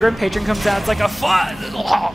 Grim Patron comes out, it's like a fun,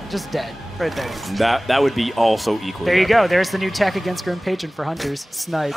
just dead right there. That that would be also equal. There you go. There's the new tech against Grim Patron for Hunters. Snipe.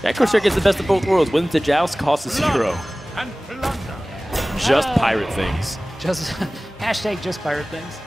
That Corsair gets the best of both worlds. Wins the joust, costs a zero. Just oh. pirate things. Just hashtag just pirate things.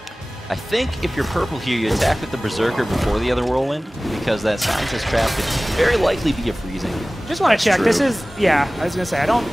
I think if you're purple here, you attack with the Berserker before the other Whirlwind, because that Scientist Trap could very likely be a freezing. Just want to check. true. This is, yeah, I was going to say, I don't,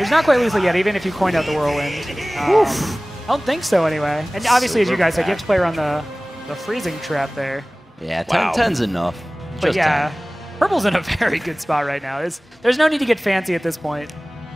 it's not quite lethal yet, even if you coin out the Whirlwind. Um, I don't think so, anyway. And obviously, as you guys said, you have to play around the, the freezing trap there. Yeah, 10, Wow. 10's enough. But Just yeah, 10. Purple's in a very good spot right now. It's, there's no need to get fancy at this point.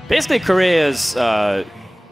Basically, Korea's uh,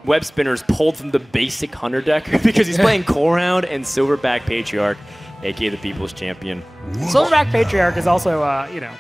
web spinners pulled from the basic Hunter deck because he's playing Core Hound and Silverback Patriarch, aka the People's Champion. Silverback Patriarch is also, uh, you know,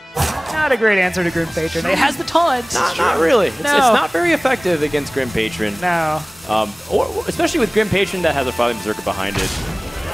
not a great answer to Grim Patron. It has the taunt. Not, not really. It's, No. it's not very effective against Grim Patron. No. Um, or, especially with Grim Patron that has a Frothing Berserker behind it.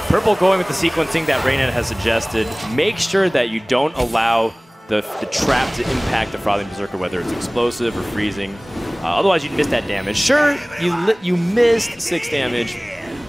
Purple going with the sequencing that Reynet has suggested. Make sure that you don't allow the, the trap to impact the Frothing Berserker, whether it's explosive or freezing. Uh, otherwise, you'd miss that damage. Sure, you li you missed six damage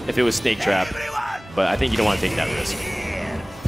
if it was Snake Trap, but I think you don't want to take that risk.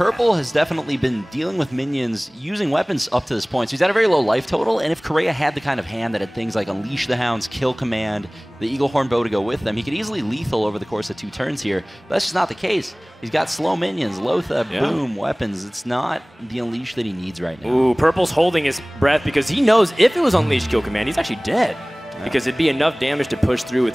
Purple has definitely been dealing with minions using weapons up to this point. So he's at a very low life total, and if Correa had the kind of hand that had things like Unleash the Hounds, Kill Command, the Eaglehorn Bow to go with them, he could easily lethal over the course of two turns here. But that's just not the case. He's got slow minions, Loatheb, Yeah. boom, weapons. It's not the Unleash that he needs right now. Ooh, Purple's holding his breath because he knows if it was Unleash Kill Command, he's actually dead. Because it'd be enough damage to push through with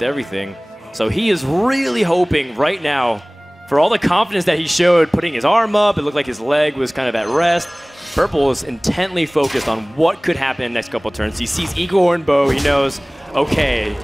everything. So he is really hoping right now, for all the confidence that he showed, putting his arm up, it looked like his leg was kind of at rest. Purple is intently focused on what could happen in the next couple turns. He sees Eaglehorn Bow, he knows, okay,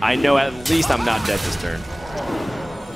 I know at least I'm not dead this turn.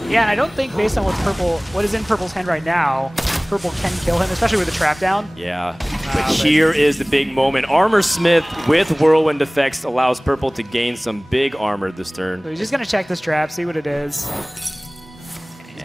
Yeah, and I don't think based on what's purple, what is in purple's hand right now, purple can kill him, especially with the trap down. Yeah, uh, but- but here is the big moment. Armorsmith with Whirlwind effects allows Purple to gain some big armor this turn. So he's just gonna check this trap, see what it is.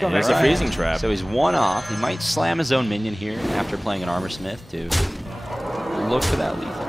He's going And there's back a to freezing trap. So he's one off. He might slam his own minion here after playing an Armorsmith to look for that lethal.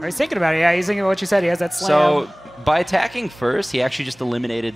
Or he's thinking about it. Yeah, he's thinking about what you said. He has that slam. So by attacking first, he actually just eliminated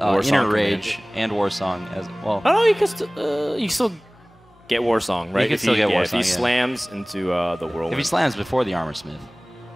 uh, War Song Inner command. Rage and War Song as well. Oh no, you can still uh, you still get War Song, right? can if still he, get yeah, War if he yeah. slams into uh, the whirlwind. If he slams before the Armorsmith.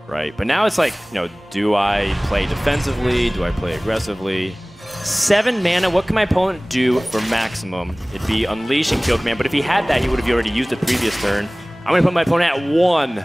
Right, but now it's like, you know, do I play defensively? Do I play aggressively? Seven mana, what can my opponent do for maximum? It'd be Unleash and Kill Command, but if he had that, he would have already used it previous turn. I'm going to put my opponent at one.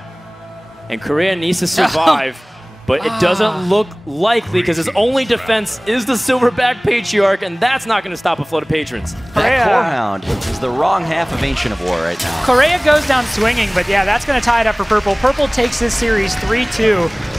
And Korea needs to survive, but it doesn't ah. look likely because his only defense is the Silverback Patriarch, and that's not going to stop a flood of patrons. That Correa- Core Hound is the wrong half of Ancient of War right now. Correa goes down swinging, but yeah, that's going to tie it up for Purple. Purple takes this series 3-2.